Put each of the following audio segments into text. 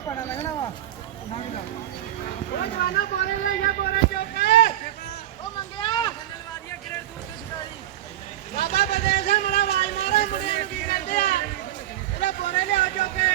ਬੋਲੇ ਲੱਗਣਾ ਵਾ ਉਹ ਜਵਾਨਾ ਬੋਰੇ ਲੈ ਗਿਆ ਬੋਰੇ ਚੁੱਕ ਉਹ ਮੰਗਿਆ ਬਾਬਾ ਬਦੇ ਸੇ ਮੜਾ ਆਵਾਜ਼ ਮਾਰੋ ਮੁੰਡੇ ਨੂੰ ਕੀ ਕਹਿੰਦੇ ਆ ਇਹਦਾ ਬੋਰੇ ਲਿਆਓ ਚੁੱਕ ਕੇ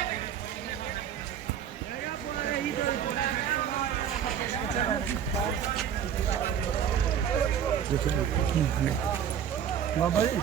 ਬਾਬਾ ਜੀ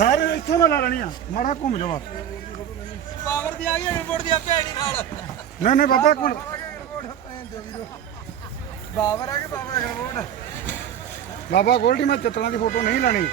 ਸਾਰੇ ਇੱਥੋਂ ਨਾ ਲਾ ਲੈਣੀ ਆ। ਮਾੜਾ ਘੁੰਮ ਜਾਵਾ ਪਾਵਰ ਦੀ ਆ ਗਈ ਰਿਪੋਰਟ ਦੀ ਭੈਣੀ ਨਾਲ। ਨਹੀਂ ਨਹੀਂ ਬਾਬਾ ਕੋਲ ਬਾਵਰ ਆ ਕੇ ਬਾਬਾ ਰਿਪੋਰਟ ਬਾਬਾ ਗੋਲਡੀ ਮੈਂ ਚਿੱਤਰਾਂ ਦੀ ਫੋਟੋ ਨਹੀਂ ਲੈਣੀ।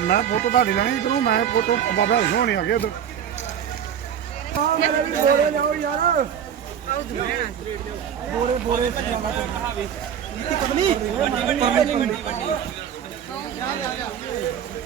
ਮੈਂ ਫੋਟੋ ਤੁਹਾਡੀ ਲੈਣੀ ਇਧਰੋਂ ਮੈਂ ਫੋਟੋ ਬਾਬਾ ਹੋਣੀ ਆ ਗਿਆ ਇਧਰ ਆ ਮੇਰੇ ਵੀ ਬੋਰੇ ਲਿਆਓ ਯਾਰ ਬੋਰੇ ਬੋਰੇ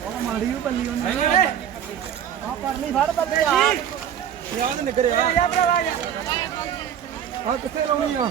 ਉਹ ਮਾੜੀ ਨੂੰ ਪੱਲੀ ਉਹਨੇ ਆ ਪਰਲੀ ਫੜ ਬੱਦੇ ਆ ਯਾਦ ਨਿਕਰਿਆ ਆ ਭਰਾਵਾ ਆ ਕਿੱਥੇ ਲਾਉਣੀ ਆ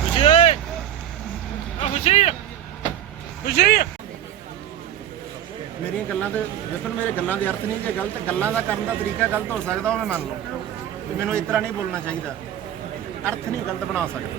ਖੁਸ਼ੀ ਓਏ ਆ ਖੁਸ਼ੀ ਖੁਸ਼ੀ ਮੇਰੀਆਂ ਗੱਲਾਂ ਤੇ ਦੇਖੋ ਮੇਰੇ ਗੱਲਾਂ ਦੇ ਅਰਥ ਨਹੀਂ ਜੇ ਗਲਤ ਗੱਲਾਂ ਦਾ ਕਰਨ ਦਾ ਤਰੀਕਾ ਗਲਤ ਹੋ ਸਕਦਾ ਉਹ ਮੈਂ ਮੰਨ ਲਵਾਂ ਤੇ ਮੈਨੂੰ ਇਸ ਤਰ੍ਹਾਂ ਨਹੀਂ ਬੋਲਣਾ ਚਾਹੀਦਾ। ਅਰਥ ਨਹੀਂ ਗਲਤ ਬਣਾ ਸਕਦਾ।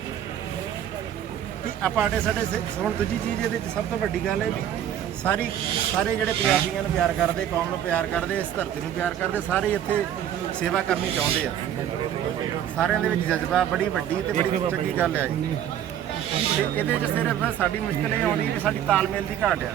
ਵੀ ਆਪਾਂ ਸਾਡੇ ਸਾਡੇ ਹੁਣ ਦੂਜੀ ਚੀਜ਼ ਇਹਦੇ ਵਿੱਚ ਸਭ ਤੋਂ ਵੱਡੀ ਗੱਲ ਹੈ ਵੀ ਸਾਰੀ ਸਾਰੇ ਜਿਹੜੇ ਪੰਜਾਬੀਆਂ ਨੂੰ ਪਿਆਰ ਕਰਦੇ ਕੌਮ ਨੂੰ ਪਿਆਰ ਕਰਦੇ ਇਸ ਧਰਤੀ ਨੂੰ ਪਿਆਰ ਕਰਦੇ ਸਾਰੇ ਇੱਥੇ ਸੇਵਾ ਕਰਨੀ ਚਾਹੁੰਦੇ ਆ। ਸਾਰਿਆਂ ਦੇ ਵਿੱਚ ਜਜ਼ਬਾ ਬੜੀ ਵੱਡੀ ਤੇ ਬੜੀ ਚੰਗੀ ਗੱਲ ਹੈ ਇਹਦੇ ਵਿੱਚ ਸਿਰਫ ਸਾਡੀ ਮੁਸ਼ਕਲ ਇਹ ਆਉਂਦੀ ਵੀ ਸਾਡੀ ਤਾਲਮੇਲ ਦੀ ਘਾਟ ਆ।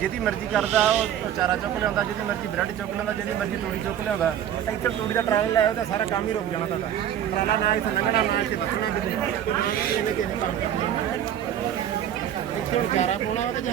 ਜਿਹਦੀ ਮਰਜ਼ੀ ਕਰਦਾ, ਉਹ ਚਾਰਾ ਚੁੱਕ ਲਿਆਉਂਦਾ, ਜਿਹਦੀ ਮਰਜ਼ੀ ਬ੍ਰੈਡ ਚੁੱਕ ਲਿਆਉਂਦਾ, ਜਿਹਦੀ ਮਰਜ਼ੀ ਤੂੜੀ ਚੁੱਕ ਲਿਆਉਂਦਾ ਇੱਥੇ ਤੂੜੀ ਦਾ ਟਰਾਲਾ ਲਾਇਆ ਤਾਂ ਸਾਰਾ ਕੰਮ ਹੀ ਰੁਕ ਜਾਣਾ ਤੁਹਾਡਾ। ਟਰਾਲਾ ਨਾ ਇੱਥੇ ਲੰਘਣਾ, ਨਾ ਇੱਥੇ ਬਚਣਾ ਇਹਨੇ ਕਿਸੇ ਕੰਮ ਇੱਥੇ ਹੁਣ ਚਾਰਾ ਪਾਉਣਾ ਵਾ ਤੇ ਜੇ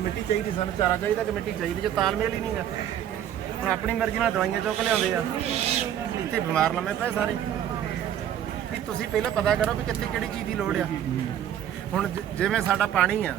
ਮਿੱਟੀ ਚਾਹੀਦੀ ਸਾਨੂੰ, ਚਾਰਾ ਚਾਹੀਦਾ ਕਿ ਮਿੱਟੀ ਚਾਹੀਦੀ, ਜੇ ਤਾਲਮੇਲ ਹੀ ਨਹੀਂਗਾ ਹੁਣ ਆਪਣੀ ਮਰਜ਼ੀ ਨਾਲ ਦਵਾਈਆਂ ਚੁੱਕ ਲਿਆਉਂਦੇ ਆ। ਇੱਥੇ ਬਿਮਾਰ ਲੰਮੇ ਪਏ ਸਾਰੇ। ਵੀ ਤੁਸੀਂ ਪਹਿਲਾਂ ਪਤਾ ਕਰੋ ਵੀ ਕਿੱਥੇ ਕਿਹੜੀ ਚੀਜ਼ ਦੀ ਲੋੜ ਆ। ਹੁਣ ਜ- ਜਿਵੇਂ ਸਾਡਾ ਪਾਣੀ ਆ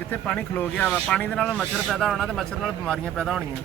ਜਿੱਥੇ ਪਾਣੀ ਖਲੋ ਗਿਆ ਵਾ ਪਾਣੀ ਦੇ ਨਾਲ ਮੱਛਰ ਪੈਦਾ ਹੋਣਾ ਤੇ ਮੱਛਰ ਨਾਲ ਬਿਮਾਰੀਆਂ ਪੈਦਾ ਹੋਣੀਆਂ।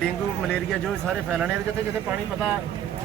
ਡੇਂਗੂ ਮਲੇਰੀਆ ਜੋ ਸਾਰੇ ਫੈਲਣੇ ਆ, ਜਿੱਥੇ ਜਿੱਥੇ ਪਾਣੀ ਪਤਾ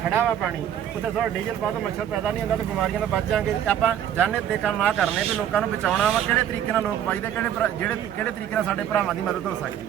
ਖੜਾ ਵਾ ਪਾਣੀ ਉੱਥੇ ਥੋੜਾ ਡੀਜ਼ਲ ਪਾ ਦੋ ਮੱਛਰ ਪੈਦਾ ਨਹੀਂ ਹੁੰਦਾ ਤੇ ਬਿਮਾਰੀਆਂ ਤੋਂ ਬਚ ਜਾਾਂਗੇ। ਆਪਾਂ ਜਾਣੇ ਤੇ ਕੰਮ ਆ ਕਰਨੇ ਵੀ ਲੋਕਾਂ ਨੂੰ ਬਚਾਉਣਾ ਵਾ ਕਿਹੜੇ ਤਰੀਕੇ ਨਾਲ ਲੋਕ ਬਚਦੇ ਕਿਹੜੇ ਭਰਾ- ਜਿਹੜੇ ਕਿਹੜੇ ਤਰੀਕੇ ਨਾਲ ਸਾਡੇ ਭਰਾਵਾਂ ਦੀ ਮਦਦ ਹੋ ਸਕਦੀ।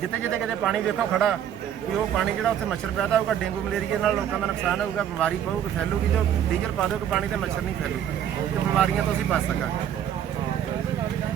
ਜਿੱਥੇ ਜਿੱਥੇ ਕਿਤੇ ਪਾਣੀ ਵੇਖੋ ਖੜਾ ਕਿ ਉਹ ਪਾਣੀ ਜਿਹੜਾ ਉੱਥੇ ਮੱਛਰ ਪੈਦਾ ਹੋਊਗਾ ਡੇਂਗੂ ਮਲੇਰੀਆ ਨਾਲ ਲੋਕਾਂ ਦਾ ਨੁਕਸਾਨ ਹੋਊਗਾ ਬਿਮਾਰੀ ਪਊਗੀ ਫੈਲੂਗੀ ਜੋ ਡੀਜ਼ਲ ਪਾ ਦਿਓ ਕਿ ਪਾਣੀ ਤੇ ਮੱਛਰ ਨਹੀਂ ਫੈਲੂਗਾ। ਤੇ ਬਿਮਾਰੀਆਂ ਤੋਂ ਅਸੀਂ ਬਚ ਸਕਾਂਗੇ।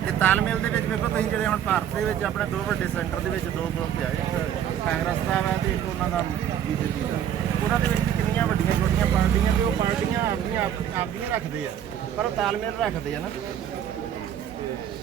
ਤੇ ਤਾਲਮੇਲ ਦੇ ਵਿੱਚ ਵੇਖੋ ਤੁਸੀਂ ਜਿਹੜੇ ਹੁਣ ਭਾਰਤ ਦੇ ਵਿੱਚ ਆਪਣੇ ਦੋ ਵੱਡੇ ਸੈਂਟਰ ਦੇ ਵਿੱਚ ਦੋ ਗਰੁੱਪ ਆ, ਇੱਕ ਕਾਂਗਰਸ ਦਾ ਵਾ ਤੇ ਇੱਕ ਉਹਨਾਂ ਦਾ ਬੀਜੇਪੀ ਦਾ। ਉਹਨਾਂ ਦੇ ਵਿੱਚ ਕਿੰਨੀਆਂ ਵੱਡੀਆਂ ਛੋਟੀਆਂ ਪਾਰਟੀਆਂ ਤੇ ਉਹ ਪਾਰਟੀਆਂ ਆਪਣੀਆਂ ਆਪ- ਆਪਣੀਆਂ ਰੱਖਦੇ ਆ, ਪਰ ਉਹ ਤਾਲਮੇਲ ਰੱਖਦੇ ਆ ਨਾ।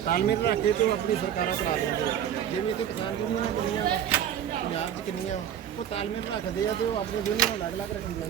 ਤਾਲਮੇਲ ਰੱਖ ਕੇ ਤੋਂ ਆਪਣੀ ਸਰਕਾਰਾਂ ਚਲਾ ਲੈਂਦੇ ਆ। ਜਿਵੇਂ ਇੱਥੇ ਕਿਸਾਨ ਯੂਨੀਅਨਾਂ ਕਿੰਨੀਆਂ ਪੰਜਾਬ 'ਚ ਕਿੰਨੀਆਂ ਉਹ ਤਾਲਮੇਲ ਰੱਖਦੇ ਆ ਤੇ ਉਹ ਆਪਣੀ ਯੂਨੀਅਨ ਅਲੱਗ-ਅਲੱਗ ਰੱਖਦੇ ਆ।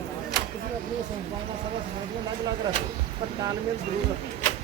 ਤੁਸੀਂ ਆਪਣੀ ਸੰਸਥਾ ਦਾ ਸਾਰਾ ਸਮਾਜ ਅਲੱਗ-ਅਲੱਗ ਰੱਖੋ, ਪਰ ਤਾਲਮੇਲ ਜ਼ਰੂਰ ਰੱਖੋ।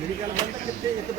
ਮੇਰੀ ਗੱਲ ਮੰਨ ਕਿੱਥੇ ਇੱਕ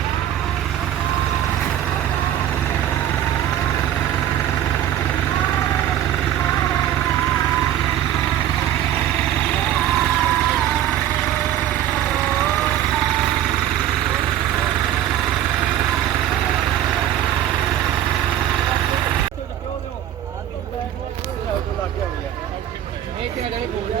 ਦੂਜੇ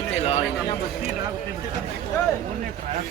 ਨਾਲ ਸ਼ੇਅਰ ਕਰੋ ਕਿ ਕਿਦਾਂ ਆਪਣੇ ਬਾਹਰ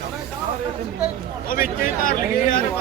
ਪੰਜਾਬ ਦੇ 12 ਜ਼ਿਲ੍ਹਿਆਂ ਨੂੰ।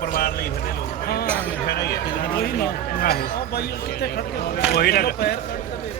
ਪਰਿਵਾਰ ਲਈ ਸਾਡੇ ਲੋਕ ਖੜਾ ਹੀ ਹੈ ਉਹੀ ਨਾ ਆਹੋ ਬਾਈ ਉੱਥੇ ਖੜ ਕੇ ਉਹੀ ਨਾ ਪੈਰ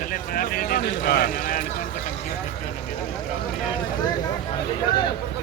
ਥੱਲੇ ਪੈਰ ਦੇ ਦੇ ਹਾਂ। ਅਨਕੌਣ ਕਟੰਗੀ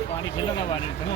ਪਾਣੀ ਖਿਲਣਾ ਵਾਲੀ ਥੱਲੇ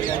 ਚੱਲ